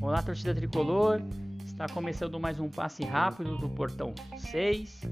Olá, torcida tricolor. Está começando mais um passe rápido do Portão 6.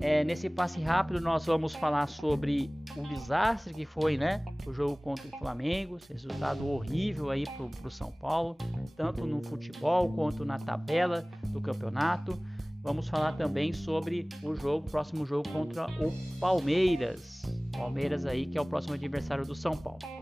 É, nesse passe rápido nós vamos falar sobre o desastre que foi, né? O jogo contra o Flamengo, resultado horrível aí pro, pro São Paulo, tanto no futebol quanto na tabela do campeonato. Vamos falar também sobre o jogo, próximo jogo contra o Palmeiras. Palmeiras aí que é o próximo adversário do São Paulo.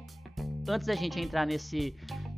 Antes da gente entrar nesse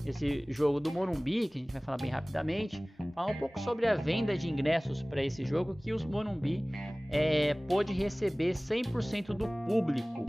esse jogo do Morumbi, que a gente vai falar bem rapidamente, falar um pouco sobre a venda de ingressos para esse jogo que os Morumbi é, pôde receber 100% do público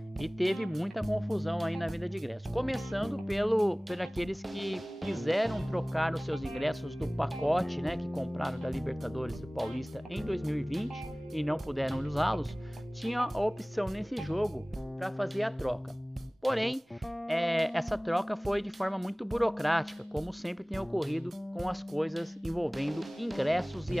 e teve muita confusão aí na venda de ingressos. Começando pelo por aqueles que quiseram trocar os seus ingressos do pacote, né, que compraram da Libertadores e Paulista em 2020 e não puderam usá-los, tinha a opção nesse jogo para fazer a troca. Porém, é, essa troca foi de forma muito burocrática, como sempre tem ocorrido com as coisas envolvendo ingressos e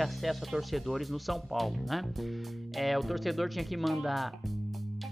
acesso a torcedores no São Paulo. Né? É, o torcedor tinha que mandar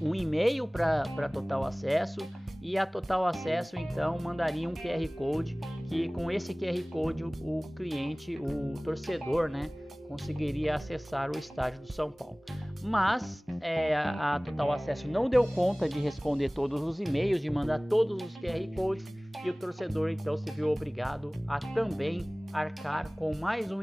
um e-mail para Total Acesso e a Total Acesso então mandaria um QR Code que com esse QR Code o, cliente, o torcedor, né, conseguiria acessar o estádio do São Paulo mas é, a Total Acesso não deu conta de responder todos os e-mails, de mandar todos os QR Codes e o torcedor então se viu obrigado a também arcar com mais um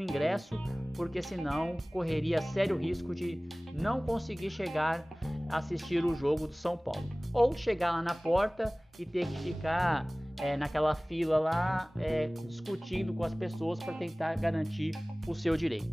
ingresso, porque senão correria sério risco de não conseguir chegar a assistir o jogo do São Paulo, ou chegar lá na porta e ter que ficar é, naquela fila lá é, discutindo com as pessoas para tentar garantir o seu direito.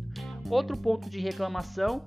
Outro ponto de reclamação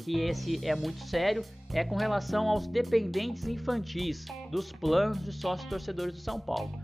que esse é muito sério, é com relação aos dependentes infantis dos planos de sócios torcedores do São Paulo.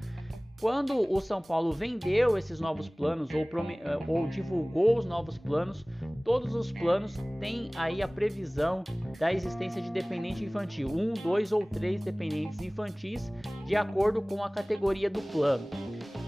Quando o São Paulo vendeu esses novos planos ou, eh, ou, divulgou os novos planos, todos os planos têm aí a previsão da existência de dependente infantil, um, dois ou três dependentes infantis, de acordo com a categoria do plano.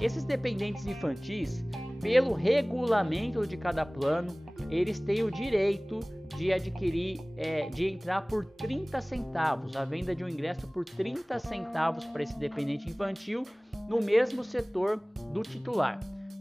Esses dependentes infantis, pelo regulamento de cada plano, eles têm o direito de adquirir, é, de entrar por 30 centavos, a venda de um ingresso por 30 centavos para esse dependente infantil no mesmo setor do titular.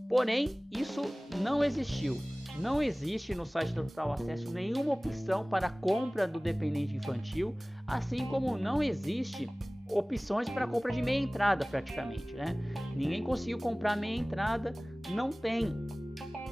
Porém, isso não existiu. Não existe no site do Total Acesso nenhuma opção para compra do dependente infantil, assim como não existe opções para compra de meia entrada praticamente, né? Ninguém conseguiu comprar meia entrada, não tem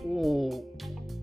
o,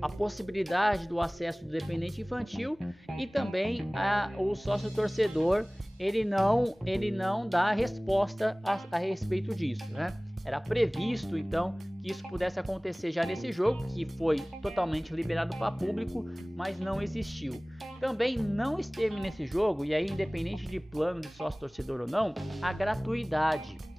a possibilidade do acesso do dependente infantil e também a, o sócio torcedor ele não ele não dá resposta a, a respeito disso, né? Era previsto então que isso pudesse acontecer já nesse jogo, que foi totalmente liberado para público, mas não existiu. Também não esteve nesse jogo, e aí, independente de plano de sócio torcedor ou não, a gratuidade.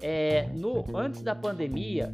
É, no, antes da pandemia,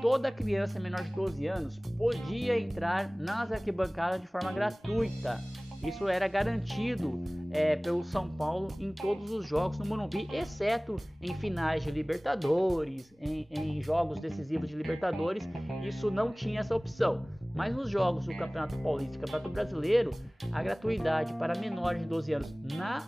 toda criança menor de 12 anos podia entrar nas arquibancadas de forma gratuita. Isso era garantido é, pelo São Paulo em todos os jogos no Morumbi, exceto em finais de Libertadores, em, em, jogos decisivos de Libertadores, isso não tinha essa opção. Mas nos jogos do Campeonato Paulista e Campeonato Brasileiro, a gratuidade para menores de 12 anos na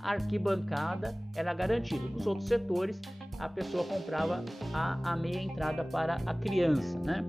arquibancada era garantida. Nos outros setores, a pessoa comprava a, a meia entrada para a criança, né?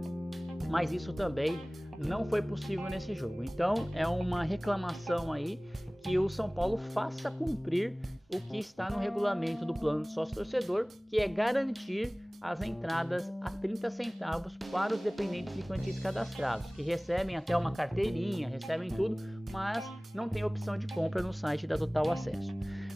Mas isso também não foi possível nesse jogo. Então é uma reclamação aí que o São Paulo faça cumprir o que está no regulamento do plano de sócio torcedor, que é garantir as entradas a 30 centavos para os dependentes infantis cadastrados, que recebem até uma carteirinha, recebem tudo, mas não tem opção de compra no site da Total Acesso.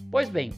Pois bem,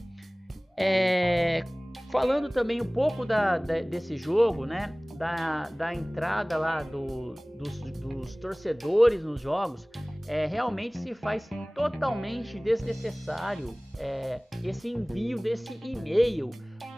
é, falando também um pouco da, da, desse jogo, né? da, da entrada lá do, dos, dos torcedores nos jogos, é, realmente se faz totalmente desnecessário é, esse envio desse e-mail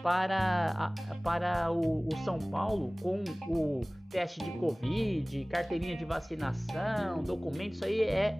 para, para o, o, São Paulo com o teste de Covid, carteirinha de vacinação, documento, isso aí é,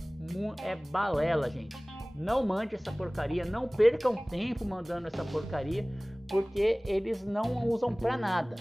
é balela, gente. Não mande essa porcaria, não percam tempo mandando essa porcaria, porque eles não usam para nada.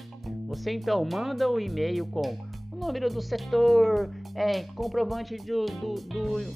Você então manda o e-mail com o número do setor, é, comprovante do, do, do,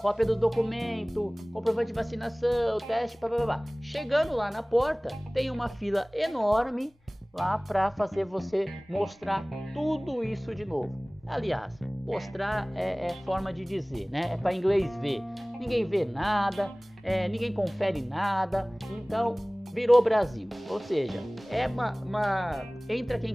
cópia do documento, comprovante de vacinação, teste, blá, blá, blá. Chegando lá na porta, tem uma fila enorme lá para fazer você mostrar tudo isso de novo. Aliás, mostrar é, é forma de dizer, né? É para inglês ver. Ninguém vê nada, é, ninguém confere nada, então virou Brasil. Ou seja, é uma, uma, entra quem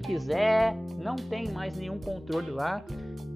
quiser, não tem mais nenhum controle lá.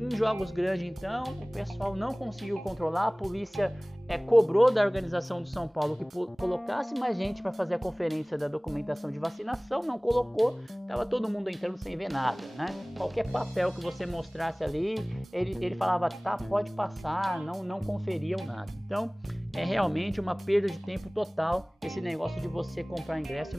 Em jogos grandes, então, o pessoal não conseguiu controlar, a polícia é, cobrou da organização de São Paulo que colocasse mais gente para fazer a conferência da documentação de vacinação, não colocou, estava todo mundo entrando sem ver nada, né? Qualquer papel que você mostrasse ali, ele, ele falava, tá, pode passar, não, não conferiam nada. Então, é realmente uma perda de tempo total esse negócio de você comprar ingresso e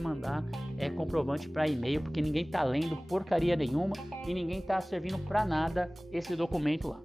mandar é, comprovante para e-mail, porque ninguém está lendo porcaria nenhuma e ninguém está servindo para nada esse documento lá.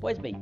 Pois bem,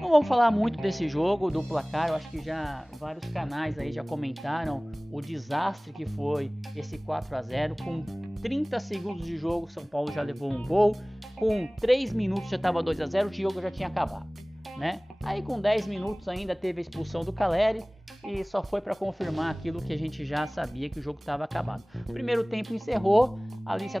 não vamos falar muito desse jogo, do placar, eu acho que já vários canais aí já comentaram o desastre que foi esse 4 a 0 com 30 segundos de jogo, São Paulo já levou um gol, com 3 minutos já estava 2 a 0, o jogo já tinha acabado né? Aí com 10 minutos ainda teve a expulsão do Caleri e só foi para confirmar aquilo que a gente já sabia que o jogo estava acabado. O primeiro tempo encerrou, ali se a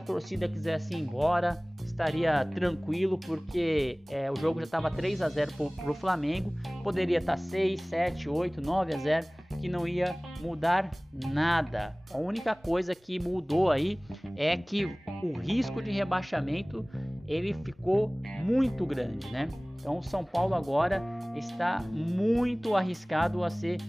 torcida quisesse ir embora, estaria tranquilo porque é, o jogo já estava 3 a 0 para o Flamengo, poderia estar 6, 7, 8, 9 a 0 que não ia mudar nada. A única coisa que mudou aí é que o risco de rebaixamento ele ficou muito grande, né? Então, o São Paulo agora está muito arriscado a ser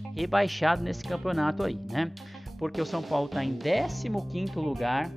rebaixado nesse campeonato aí, né? Porque o São Paulo está em 15 lugar,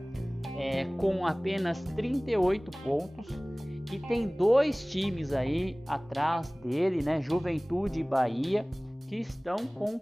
é, com apenas 38 pontos, e tem dois times aí atrás dele, né? Juventude e Bahia, que estão com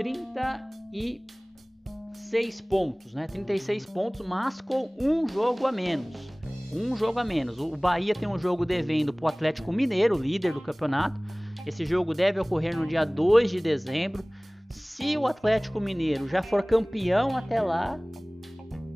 36 pontos, né? 36 pontos, mas com um jogo a menos um jogo a menos. O Bahia tem um jogo devendo para o Atlético Mineiro, líder do campeonato. Esse jogo deve ocorrer no dia 2 de dezembro. Se o Atlético Mineiro já for campeão até lá,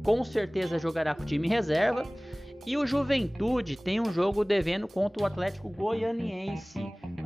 com certeza jogará com o time reserva. E o Juventude tem um jogo devendo contra o Atlético Goianiense.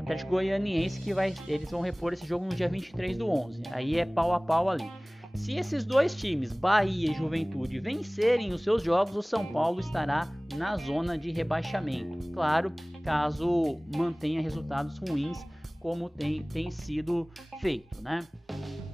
Atlético Goianiense que vai, eles vão repor esse jogo no dia 23 do 11. Aí é pau a pau ali. Se esses dois times, Bahia e Juventude, vencerem os seus jogos, o São Paulo estará na zona de rebaixamento. Claro, caso mantenha resultados ruins, como tem, tem sido feito, né?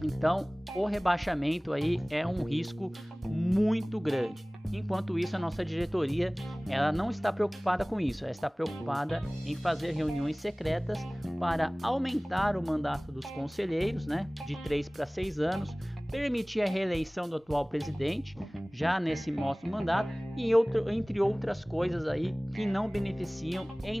Então, o rebaixamento aí é um risco muito grande. Enquanto isso, a nossa diretoria ela não está preocupada com isso, ela está preocupada em fazer reuniões secretas para aumentar o mandato dos conselheiros, né, de 3 para 6 anos, permitir a reeleição do atual presidente, já nesse nosso mandato, e outro, entre outras coisas aí que não beneficiam em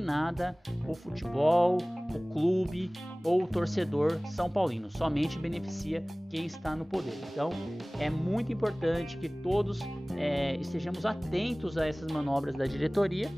nada o futebol, o clube ou o torcedor são paulino, somente beneficia quem está no poder. Então é muito importante que todos é, estejamos atentos a essas manobras da diretoria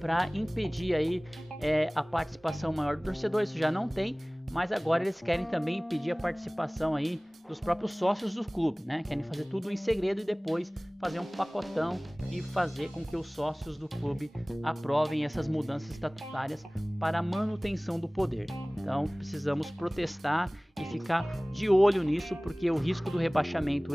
para impedir aí é, a participação maior do torcedor. Isso já não tem, mas agora eles querem também impedir a participação aí dos próprios sócios do clube, né? Querem fazer tudo em segredo e depois fazer um pacotão e fazer com que os sócios do clube aprovem essas mudanças estatutárias para a manutenção do poder. Então precisamos protestar e ficar de olho nisso, porque o risco do rebaixamento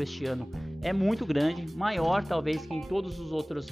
este ano é muito grande, maior talvez que em todos os outros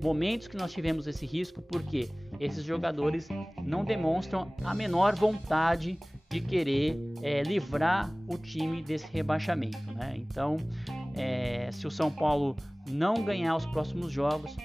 momentos que nós tivemos esse risco, porque esses jogadores não demonstram a menor vontade de querer é, livrar o time desse rebaixamento. Né? Então, é, se o São Paulo não ganhar os próximos jogos,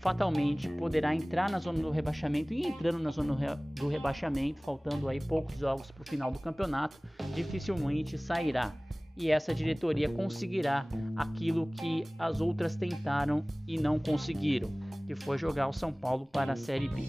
fatalmente poderá entrar na zona do rebaixamento e entrando na zona do rebaixamento, faltando aí poucos jogos para o final do campeonato, dificilmente sairá. E essa diretoria conseguirá aquilo que as outras tentaram e não conseguiram, que foi jogar o São Paulo para a Série B.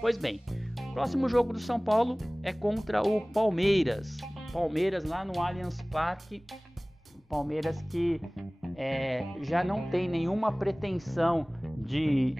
Pois bem, Próximo jogo do São Paulo é contra o Palmeiras. Palmeiras lá no Allianz Parque. Palmeiras que é, já não tem nenhuma pretensão de,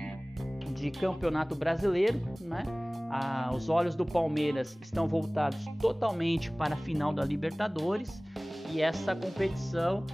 de campeonato brasileiro, né? Ah, os olhos do Palmeiras estão voltados totalmente para a final da Libertadores e essa competição,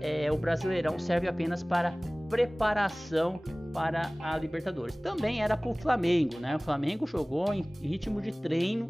é, o Brasileirão serve apenas para preparação para a Libertadores. Também era para o Flamengo, né? O Flamengo jogou em ritmo de treino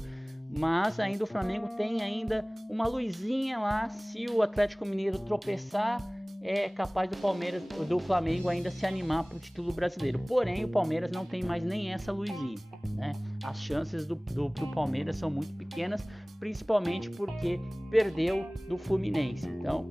mas ainda o Flamengo tem ainda uma luzinha lá se o Atlético Mineiro tropeçar é capaz do Palmeiras, do Flamengo ainda se animar para o título brasileiro. Porém, o Palmeiras não tem mais nem essa luzinha. Né? As chances do, do, do Palmeiras são muito pequenas, principalmente porque perdeu do Fluminense. Então,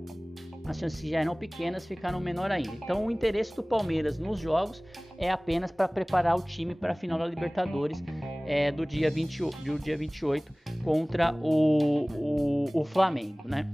as chances que já eram pequenas ficaram menor ainda. Então, o interesse do Palmeiras nos jogos é apenas para preparar o time para a final da Libertadores é, do, dia 20, do dia 28 contra o, o, o Flamengo, né?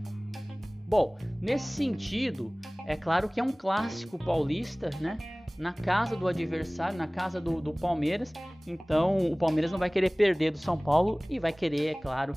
Bom, nesse sentido, é claro que é um clássico paulista, né? Na casa do adversário, na casa do, do Palmeiras. Então, o Palmeiras não vai querer perder do São Paulo e vai querer, é claro,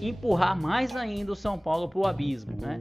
empurrar mais ainda o São Paulo para o abismo, né?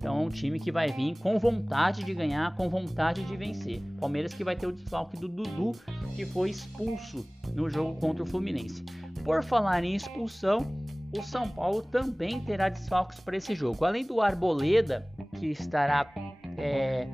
Então é um time que vai vir com vontade de ganhar, com vontade de vencer. Palmeiras que vai ter o desfalque do Dudu, que foi expulso no jogo contra o Fluminense. Por falar em expulsão, o São Paulo também terá desfalques para esse jogo. Além do Arboleda, que estará é,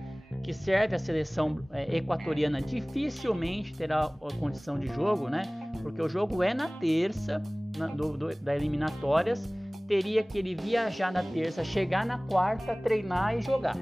que serve a seleção é, equatoriana, dificilmente terá a condição de jogo, né? Porque o jogo é na terça na, do, do, da eliminatórias. Teria que ele viajar na terça, chegar na quarta, treinar e jogar.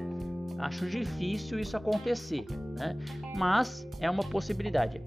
Acho difícil isso acontecer, né? Mas é uma possibilidade.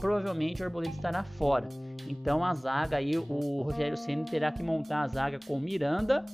provavelmente o Arboleda estará fora. Então a zaga aí, o Rogério Ceni terá que montar a zaga com Miranda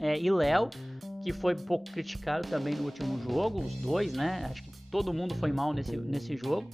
é, e Léo, que foi um pouco criticado também no último jogo, os dois, né? Acho que todo mundo foi mal nesse, nesse jogo.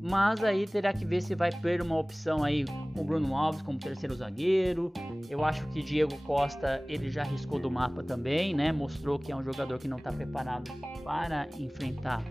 Mas aí terá que ver se vai ter uma opção aí com o Bruno Alves como terceiro zagueiro. Eu acho que Diego Costa ele já riscou do mapa também, né? Mostrou que é um jogador que não está preparado para enfrentar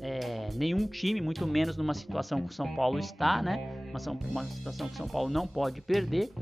é, nenhum time, muito menos numa situação que o São Paulo está, né? Uma, uma situação que o São Paulo não pode perder.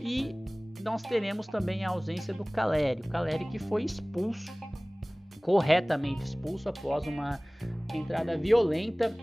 E nós teremos também a ausência do Caleri. O Caleri que foi expulso, corretamente expulso após uma entrada violenta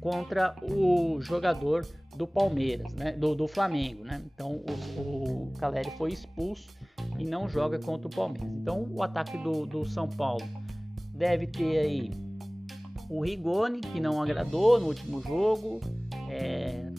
contra o jogador do Palmeiras, né? Do, do Flamengo, né? Então o, o Caleri foi expulso e não joga contra o Palmeiras. Então o ataque do, do São Paulo deve ter aí o Rigoni, que não agradou no último jogo, é,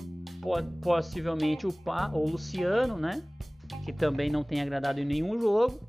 possivelmente o, pa, o Luciano, né? Que também não tem agradado em nenhum jogo.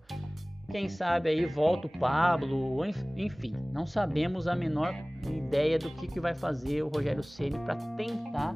Quem sabe aí volta o Pablo, enfim, não sabemos a menor ideia do que, que vai fazer o Rogério Ceni para tentar,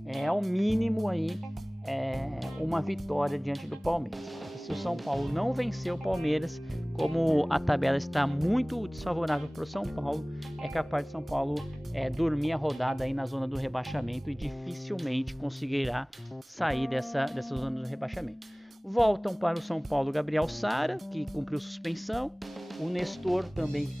é, ao mínimo aí, é, uma vitória diante do Palmeiras. Se o São Paulo não vencer o Palmeiras, como a tabela está muito desfavorável para o São Paulo, é capaz de São Paulo é, dormir a rodada aí na zona do rebaixamento e dificilmente conseguirá sair dessa, dessa zona do rebaixamento. Voltam para o São Paulo Gabriel Sara, que cumpriu suspensão, o Nestor também que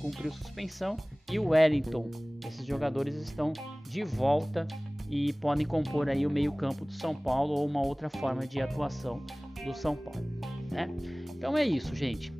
cumpriu suspensão e o Wellington. Esses jogadores estão de volta e podem compor aí o meio-campo do São Paulo ou uma outra forma de atuação do São Paulo, né? Então é isso, gente.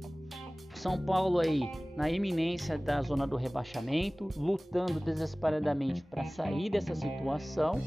São Paulo aí na iminência da zona do rebaixamento, lutando desesperadamente para sair dessa situação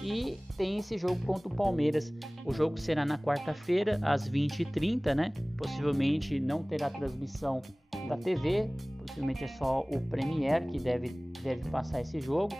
e tem esse jogo contra o Palmeiras. O jogo será na quarta-feira, às 20h30, né? Possivelmente não terá transmissão da TV, possivelmente é só o Premier que deve, deve passar esse jogo.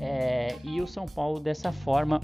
É, e o São Paulo dessa forma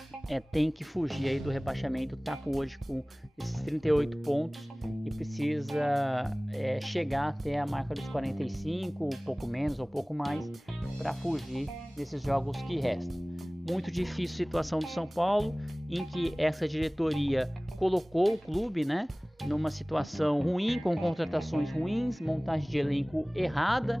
é, tem que fugir aí do rebaixamento, tá com hoje com esses 38 pontos e precisa é, chegar até a marca dos 45, um pouco menos ou um pouco mais, para fugir desses jogos que restam. Muito difícil situação do São Paulo, em que essa diretoria colocou o clube, né, numa situação ruim, com contratações ruins, montagem de elenco errada,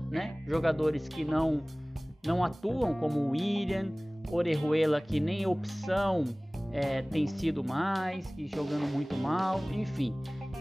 né, jogadores que não não atuam como o William, Orejuela que nem opção é, tem sido mais, que jogando muito mal, enfim,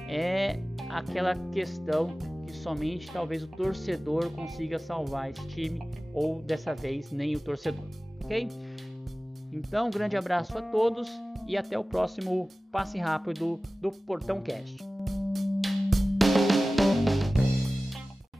é aquela questão que somente talvez o torcedor consiga salvar esse time, ou dessa vez nem o torcedor, ok? Então, um grande abraço a todos e até o próximo passe rápido do Portão Cast.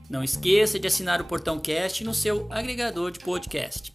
Não esqueça de assinar o Portão Cast no seu agregador de podcast.